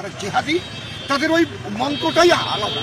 যারা জেহাদি, তাদের ওই মন্ত্রটাই আলাদা।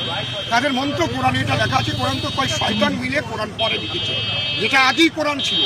তাদের মন্ত্র কোরআনে এটা লেখা আছে, কোরআন তো কয় শয়তান মিলে কোরআন পরে লিখেছে। যেটা আজই কোরআন ছিল,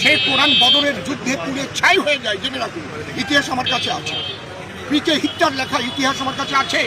সেই কোরআন বদলের যুদ্ধে পুড়ে ছাই হয়ে যায়, জেনে রাখুন। ইতিহাস আমার কাছে আছে। পিকে হিটার লেখা ইতিহাস আমার কাছে আছে।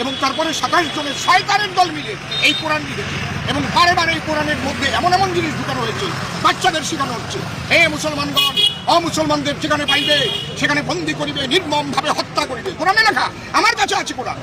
এবং তারপরে সাতাশ জনের শয়তানের দল মিলে এই কোরআন লিখেছে। এবং বারে বারে এই কোরআনের মধ্যে এমন এমন জিনিস ঢুকানো হয়েছে, বাচ্চাদের শেখানো হচ্ছে। হে মুসলমানগণ অমুসলমানদের যেখানে পাইবে, সেখানে বন্দি করিবে নির্মম ভাবে হত্যা করিবে। কোরআনে লেখা, আমার কাছে আছে কোরআন।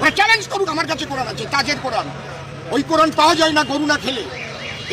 ওরা চ্যালেঞ্জ করুক, আমার কাছে কোরআন আছে, তাজের কোরআন। ওই কোরআন পাওয়া যায় না গরু না খেলে।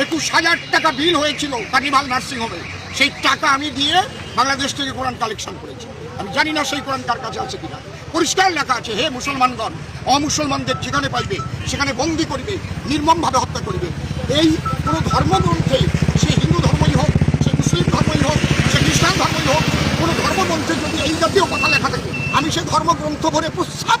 একুশ হাজার টাকা বিল হয়েছিল কার্নিভাল নার্সিং হোমে সেই টাকা আমি দিয়ে বাংলাদেশ থেকে কোরআন কালেকশন করেছে। আমি জানি না সেই কোরআন কার কাছে আছে কিনা। পরিষ্কার লেখা আছে, হে মুসলমানগণ, অমুসলমানদের যেখানে পাইবে, সেখানে বন্দি করিবে, নির্মমভাবে হত্যা করিবে। এই কোনো ধর্মগ্রন্থে, সে হিন্দু ধর্মই হোক, সে মুসলিম ধর্মই হোক, সে খ্রিস্টান ধর্মই হোক, কোনো ধর্মগ্রন্থে যদি এই জাতীয় কথা লেখা থাকে, আমি সে ধর্মগ্রন্থ ভরে প্রস্তাব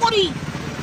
করি।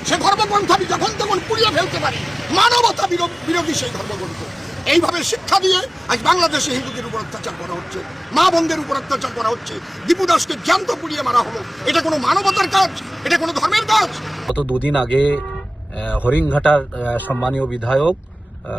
সে ধর্মগ্রন্থ আমি যখন তখন পুড়িয়ে ফেলতে পারি। মানবতা বিরো- বিরোধী সেই ধর্মগ্রন্থ। এইভাবে শিক্ষা দিয়ে আজ বাংলাদেশে হিন্দুদের উপর অত্যাচার করা হচ্ছে মা বোনদের উপর অত্যাচার করা হচ্ছে দীপু দাসকে জ্যান্ত পুড়িয়ে মারা হলো। এটা কোনো মানবতার কাজ? এটা কোনো ধর্মের কাজ? গত দুদিন আগে আহ, হরিণঘাটার সম্মানীয় বিধায়ক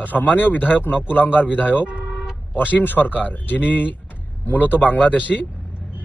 সম্মানীয় বিধায়ক ন কুলাঙ্গার বিধায়ক অসীম সরকার যিনি মূলত বাংলাদেশি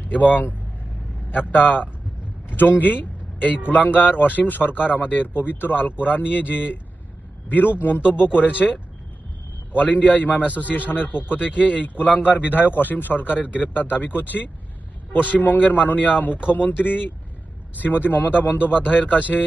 এবং একটা জঙ্গি এই কুলাঙ্গার অসীম সরকার আমাদের পবিত্র আল কোরআন নিয়ে যে বিরূপ মন্তব্য করেছে অল ইন্ডিয়া ইমাম অ্যাসোসিয়েশনের পক্ষ থেকে এই কুলাঙ্গার বিধায়ক অসীম সরকারের গ্রেপ্তার দাবি করছি। পশ্চিমবঙ্গের মাননীয় মুখ্যমন্ত্রী শ্রীমতী মমতা বন্দ্যোপাধ্যায়ের কাছে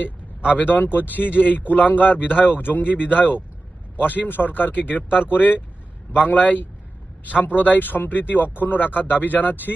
আবেদন করছি যে এই কুলাঙ্গার বিধায়ক, জঙ্গি বিধায়ক অসীম সরকারকে গ্রেপ্তার করে বাংলায় সাম্প্রদায়িক সম্প্রীতি অক্ষুণ্ণ রাখার দাবি জানাচ্ছি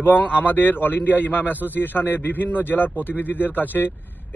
এবং আমাদের অল ইন্ডিয়া ইমাম অ্যাসোসিয়েশনের বিভিন্ন জেলার প্রতিনিধিদের কাছে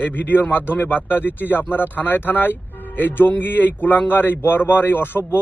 এই ভিডিওর মাধ্যমে বার্তা দিচ্ছি যে আপনারা থানায় থানায় এই জঙ্গি, এই কুলাঙ্গার, এই বর্বর, এই অসভ্য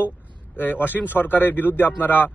অসীম সরকারের বিরুদ্ধে আপনারা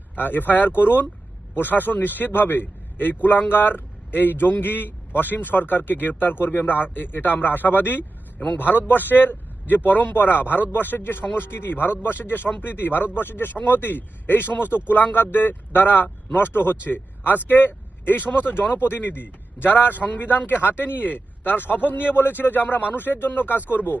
এফআইআর করুন। প্রশাসন নিশ্চিতভাবে এই কুলাঙ্গার, এই জঙ্গি, অসীম সরকারকে গ্রেপ্তার করবে আমরা এটা আমরা আশাবাদী। এবং ভারতবর্ষের যে পরম্পরা, ভারতবর্ষের যে সংস্কৃতি, ভারতবর্ষের যে সম্প্রীতি, ভারতবর্ষের যে সংহতি, এই সমস্ত কুলাঙ্গারদের দ্বারা নষ্ট হচ্ছে। আজকে এই সমস্ত জনপ্রতিনিধি, যারা সংবিধানকে হাতে নিয়ে তারা শপথ নিয়ে বলেছিল যে আমরা মানুষের জন্য কাজ করব।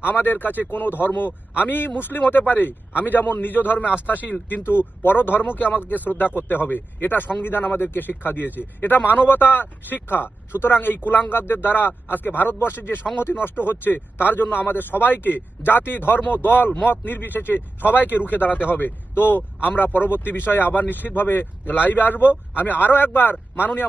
আমাদের কাছে কোনো ধর্ম, আমি মুসলিম হতে পারি, আমি যেমন নিজ ধর্মে আস্থাশীল, কিন্তু পর ধর্মকে আমাদেরকে শ্রদ্ধা করতে হবে। এটা সংবিধান আমাদেরকে শিক্ষা দিয়েছে। এটা মানবতা শিক্ষা। সুতরাং এই কুলাঙ্গারদের দ্বারা আজকে ভারতবর্ষের যে সংহতি নষ্ট হচ্ছে, তার জন্য আমাদের সবাইকে, জাতি, ধর্ম, দল, মত নির্বিশেষে সবাইকে রুখে দাঁড়াতে হবে। তো আমরা পরবর্তী বিষয়ে আবার নিশ্চিতভাবে লাইভে আসব। আমি আরও একবার মাননীয়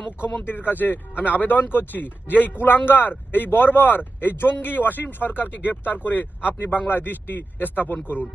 মুখ্যমন্ত্রীর কাছে আমি আবেদন করছি যে এই কুলাঙ্গার, এই বর্বর, এই জঙ্গি অসীম সরকারকে গ্রেপ্তার করে আপনি বাংলায় দৃষ্টি স্থাপন করুন।